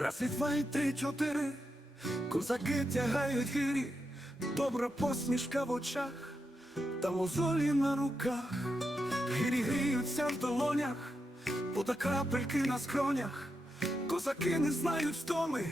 Раз і два, і три, чотири, козаки тягають гирі, добра посмішка в очах, та мозолі на руках, гирі гріються в долонях, вода крапельки на скронях, козаки не знають втоми,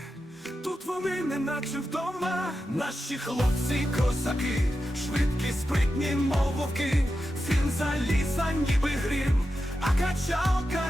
тут вони не наче вдома. Наші хлопці, козаки, швидкі, спритні, мов вовки, Фін заліза, ніби грім, а качалка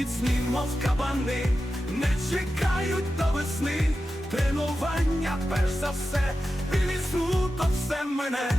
міцні, мов кабани, не чекають до весни, тренування перш за все, і весну то все мене.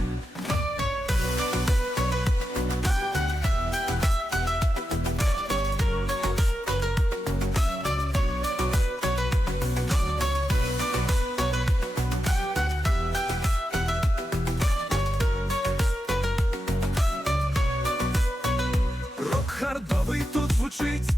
Хардовий звучить,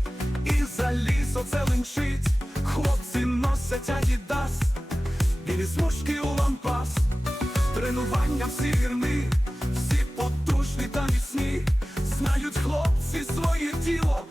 і заліз оце линчить. Хлопці носять адідас, білі смужки у лампас. Тренування всі вірні, всі потужні та міцні. Знають хлопці своє тіло,